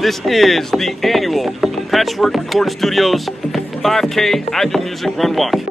This is the annual Patchwork Recording Studios 5K I Do Music Run Walk.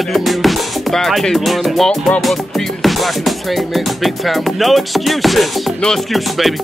I do music, 5K run, walk, Bravo Speed, Rock Entertainment, big time. No excuses. No excuses, baby.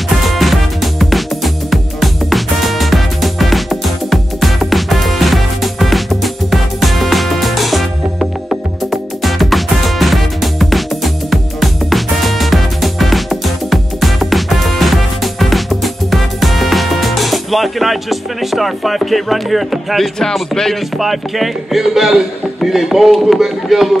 Block and I just finished our 5K run here at the Patchwork timers, baby. Studios 5K. Anybody need their bones put back together?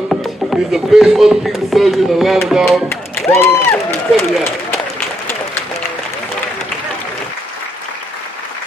He's the best orthopedic surgeon in Atlanta, dog. Bravo, tell y'all.